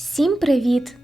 Всім привіт!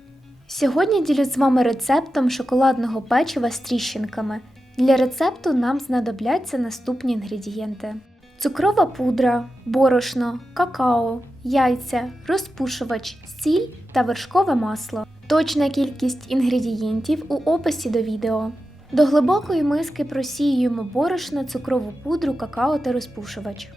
Сьогодні ділюсь з вами рецептом шоколадного печива з тріщинками. Для рецепту нам знадобляться наступні інгредієнти: цукрова пудра, борошно, какао, яйця, розпушувач, сіль та вершкове масло. Точна кількість інгредієнтів у описі до відео. До глибокої миски просіюємо борошно, цукрову пудру, какао та розпушувач.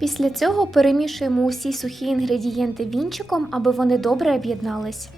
Після цього перемішуємо усі сухі інгредієнти вінчиком, аби вони добре об'єднались.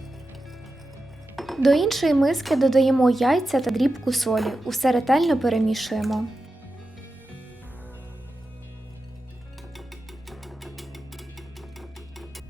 До іншої миски додаємо яйця та дрібку солі. Усе ретельно перемішуємо.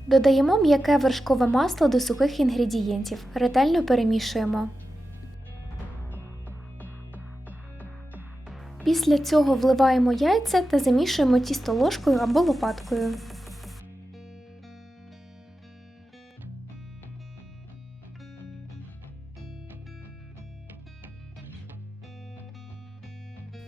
Додаємо м'яке вершкове масло до сухих інгредієнтів. Ретельно перемішуємо. Після цього вливаємо яйця та замішуємо тісто ложкою або лопаткою.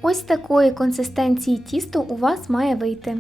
Ось такої консистенції тісто у вас має вийти.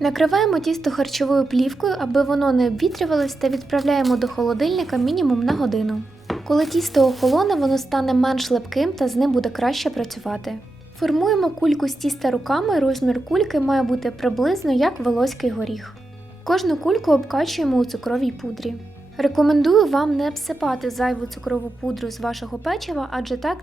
Накриваємо тісто харчовою плівкою, аби воно не обвітрювалось та відправляємо до холодильника мінімум на годину. Коли тісто охолоне, воно стане менш липким та з ним буде краще працювати. Формуємо кульку з тіста руками, розмір кульки має бути приблизно як волоський горіх. Кожну кульку обкачуємо у цукровій пудрі. Рекомендую вам не обсипати зайву цукрову пудру з вашого печива, адже так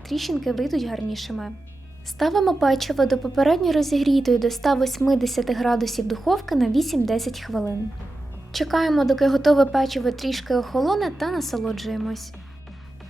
тріщинки вийдуть гарнішими. Ставимо печиво до попередньо розігрітої до 180 градусів духовки на 8-10 хвилин. Чекаємо, доки готове печиво трішки охолоне та насолоджуємось.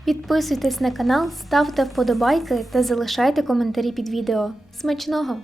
Підписуйтесь на канал, ставте вподобайки та залишайте коментарі під відео. Смачного!